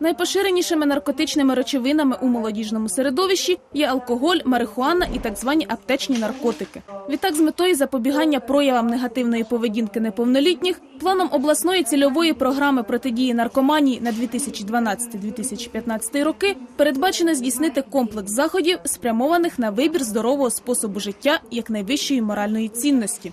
Найпоширенішими наркотичними речовинами у молодіжному середовищі є алкоголь, марихуана і так звані аптечні наркотики. Відтак, з метою запобігання проявам негативної поведінки неповнолітніх, планом обласної цільової програми протидії наркоманії на 2012-2015 роки передбачено здійснити комплекс заходів, спрямованих на вибір здорового способу життя як найвищої моральної цінності.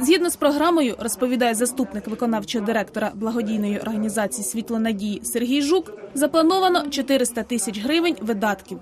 Згідно з програмою, розповідає заступник виконавчого директора благодійної організації Світло надії Сергій Жук, заплановано 400 тисяч гривень видатків.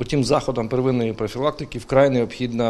Утім, заходам первинної профілактики вкрай необхідне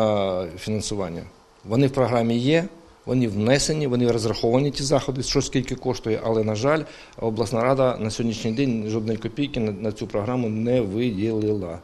фінансування. Вони в програмі є, вони внесені, вони розраховані ті заходи, що скільки коштує, але, на жаль, обласна рада на сьогоднішній день жодної копійки на, цю програму не виділила.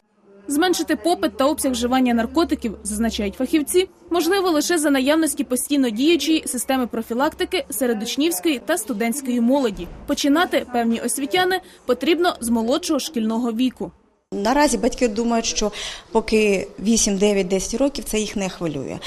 Зменшити попит та обсяг вживання наркотиків, зазначають фахівці, можливо лише за наявності постійно діючої системи профілактики серед учнівської та студентської молоді. Починати певні освітяни потрібно з молодшого шкільного віку. Наразі батьки думають, що поки 8, 9, 10 років це їх не хвилює.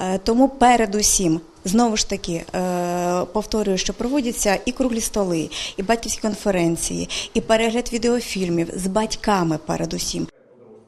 Е, Тому передусім, знову ж таки, е, повторюю, що проводяться і круглі столи, і батьківські конференції, і перегляд відеофільмів з батьками передусім.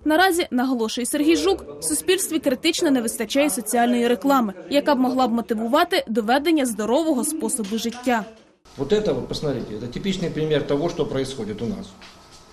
Наразі наголошує Сергій Жук, суспільстві критично не вистачає соціальної реклами, яка б могла б мотивувати до ведення здорового способу життя. Вот это вот, посмотрите, это типичный пример того, что происходит у нас.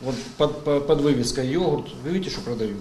Вот под, по- под вывеской йогурт, вы видите, что продают?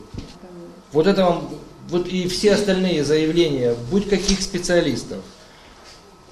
Вот это вам, вот и все остальные заявления, будь каких специалистов,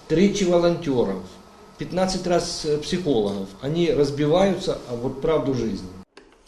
тричи волонтеров, 15 раз э, психологов, они разбиваются о вот правду жизни.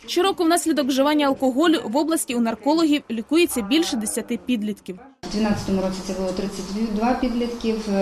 Щороку внаслідок вживання алкоголю в області у наркологів лікується більше 10 підлітків. У 2012 році це було 32 підлітків, в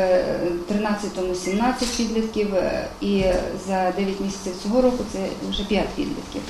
13-му 17 підлітків е, і за 9 місяців цього року це вже 5 підлітків.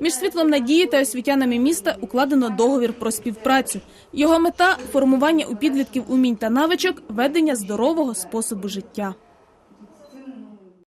Між світлом надії та освітянами міста укладено договір про співпрацю. Його мета формування у підлітків умінь та навичок ведення здорового способу життя.